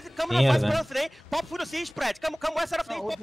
spread, come on, Mierda. fast spread of the day, pop full siege spread, come, come west side of the day, Oh, pop.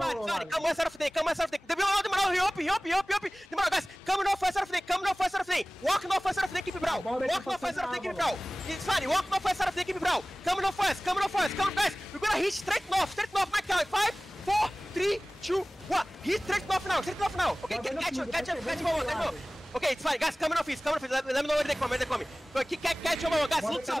Sorry, sorry, come west side of the day, come west side of the day. Demorou, demorou, he up, he up, he up, he up, he up. Demorou, guys, come north west side of the day, come north west side of the day. Walk north west side of the day, keep it brown. Walk to north west side of the day, keep it Ball. brown. It's fine, walk north west side of the day, keep it brown. Come north west, come north west, come guys. We're gonna hit straight north, straight north, my count. Five, four, three, two, one. Hit straight north now, straight north now. Okay, catch him, you, catch him, catch him, catch him. Okay, it's fine, guys. Coming off east, coming off east. Let, let me know where they come, where they come. Catch, catch your mama, guys. Look south,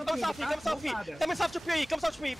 to come south, come south, to come south to PE, come south to PE.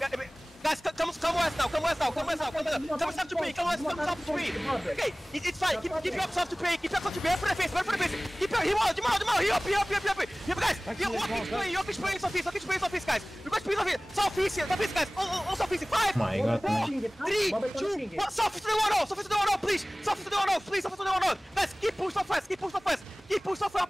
Guys, come, come, come west now, come west now, come west now, come west now. Come south to PE, come west, come south to PE. Okay, it, it's fine. Keep, keep your up south to PE, keep your up south to PE. Right for the face, right for the face. Keep your, he wall, Jamal, Jamal, he up, he up, he up, he up. He up, guys. You walk each PE, you walk each PE, southeast, walk each PE, southeast, guys. You go PE, southeast, southeast here, southeast, guys. Oh, oh, oh, southeast. Five, My God, four, three, two, one. South to the one, oh, south to the one, oh, please. South to the one, oh, please, south to the one, oh. Guys, keep push so fast, keep push so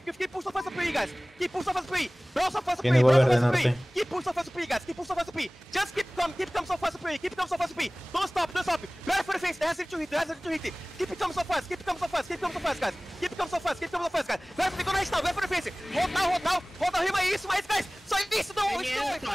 que keep push off as play, guys. Keep push o as play. Bro, off as play, bro, off as play. Keep push off as play, guys. Keep push off as play. Just keep calm, keep come off as play. Keep come off as play. Don't stop, don't stop. Very for the face, that's it to hit, that's it to hit. Keep calm, off as, keep calm, off as, keep calm, off as, guys. Keep calm, off as, keep come off as, guys. Very for the corner, stop, very for the face. Hold down, hold rima isso, mas, guys. Só isso, não, isso não, 5,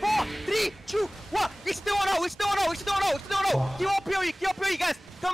4, 3, 2, 1.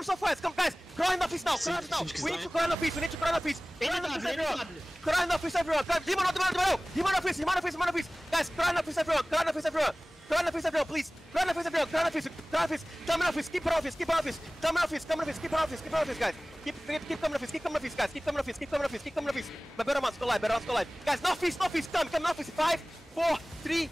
So fast, come, guys. Grind off now, grind now. We need to grind off we need to grind off Grind off everyone. Grind off everyone. Demon, demon, demon. Demon off demon off demon off Guys, grind off everyone, grind off everyone. Grind off everyone, please. Grind off everyone, grind off grind off Come in office, keep it office, keep it office. Come in office, come in office, keep it office, keep it office, guys. Keep, keep, keep coming office, keep coming office, guys. Keep coming office, keep coming office, keep coming office. But better ones go live, better ones go live. Guys, no office, no office, come, come no office. Five, four, three,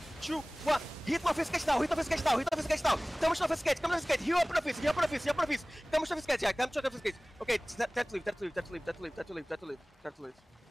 two, one. Hit no office, sketch now, hit no office, sketch now, hit no office, sketch now. Come to office, sketch, come to office, sketch. Heal up in office, heal up in office, heal up in office. Come to office, sketch, yeah, come to office, sketch. Okay, that to leave, that to leave, that to leave, that to leave, that to leave, that to leave, that to leave.